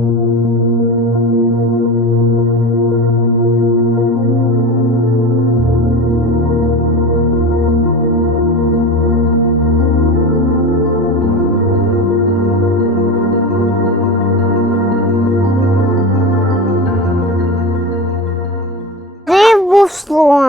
Жив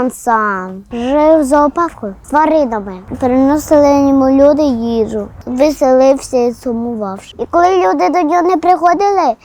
сам, жив за опавкою з тваринами. Приносили йому люди їжу, веселився і сумував. І коли люди до нього не приходили,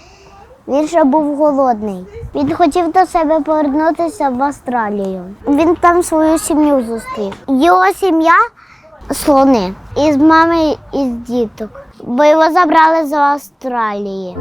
він ще був голодний. Він хотів до себе повернутися в Австралію. Він там свою сім'ю зустрів. Його сім'я слони із мами і з діток, бо його забрали з Австралії.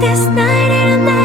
This night in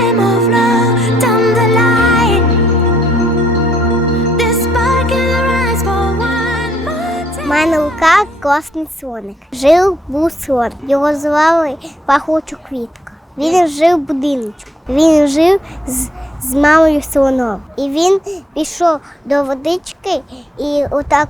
У мене в руках класний слоник. Жив був слон. Його звали Пахучу Квітка. Він жив в будиночку. Він жив з, з мамою слоном. І він пішов до водички і отак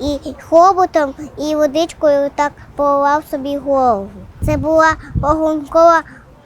і хоботом, і водичкою отак поливав собі голову. Це була погонкова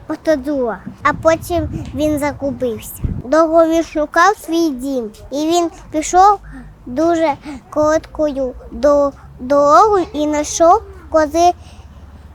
Потодула, а потім він загубився. Довго він шукав свій дім, і він пішов дуже короткою до дорогою і знайшов кози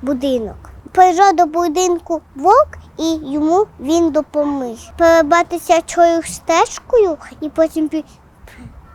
будинок. Прийшов до будинку вовк і йому він допоміг перебратися чою стежкою, і потім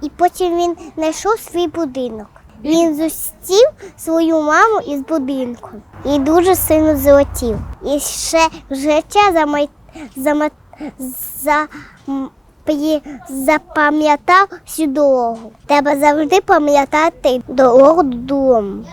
і потім він знайшов свій будинок. Він зустрів свою маму із будинком і дуже сильно золотів. І ще життя замай... зама... за... запам'ятав всю дорогу. Треба завжди пам'ятати дорогу додому.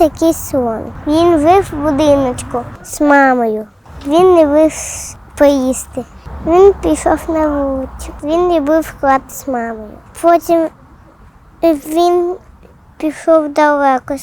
Жив такий сон. Він вив будиночку з мамою. Він не вив поїсти. Він пішов на вулицю. Він любив грати з мамою. Потім він пішов далеко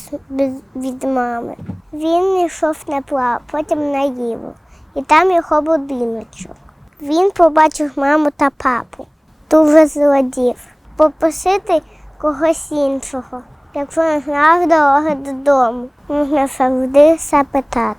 від мами. Він йшов на плав, потім на їву. І там його будиночок. Він побачив маму та папу. Дуже зрадів. Попросити когось іншого. Якщо не знав дороги додому, можна завжди my ear.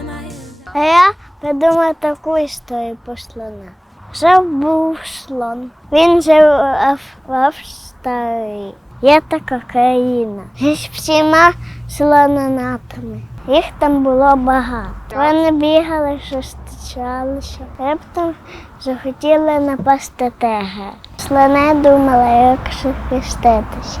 А я придумав таку історію про слона. Жив був слон. Він жив в- Австралії. Є така країна зі всіма слоненатами. Їх там було багато. Вони бігали, зустрічалися. Раптом захотіли напасти тигра. Слони думали, як захиститися.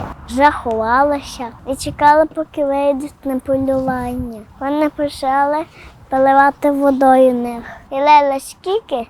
Заховалися і чекали, поки вийдуть на полювання. Вони почали поливати водою них. І лили скільки,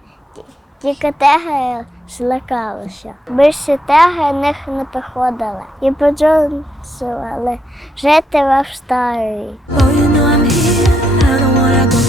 тільки тегри злякалися. Більше тегри них не приходили і продовжували жити в Австралії. Oh, you know I'm here. I don't wanna go.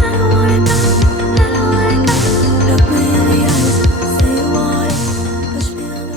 I don't wanna go. I don't wanna go. Look me in the eyes, say you want it. Push me on the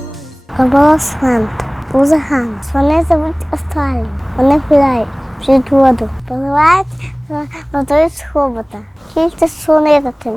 wall. Було Санта, був заган. Вони живуть в Вони гуляють, п'ють воду. Поливають водою з хобота. Тільки слони за тим.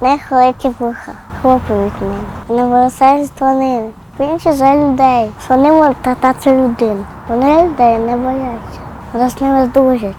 Не великі вуха, хлопають ними. Не виростають з тварини. Більше за людей. Вони можуть татати людину. Вони людей не бояться. Вони з ними you.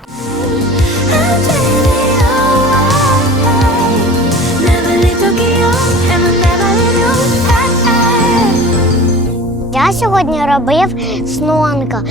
Я сьогодні робив слонка,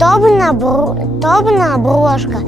тобна, бро... тобна брошка.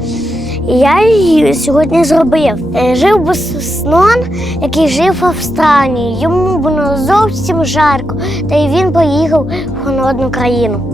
Я її сьогодні зробив. Е, Жив би с- слон, який жив в Австралії. Йому було зовсім жарко, та й він поїхав в холодну країну.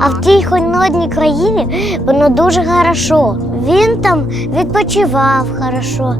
А в тій холодній країні було дуже хорошо. Він там відпочивав хорошо.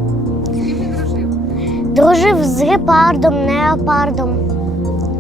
Дружив з гепардом, неопардом,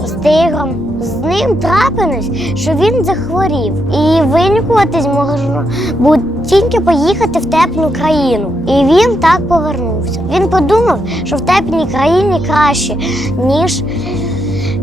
з тигром, з ним трапилось, що він захворів. І вилікуватись можна буде тільки поїхати в теплу країну. І він так повернувся. Він подумав, що в теплій країні краще, ніж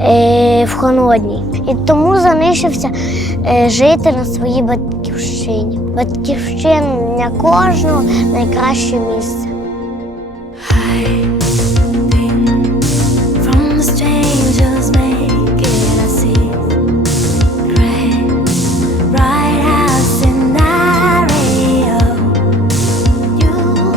е, в холодній. І тому залишився жити на своїй батьківщині. Батьківщина для кожного найкраще місце.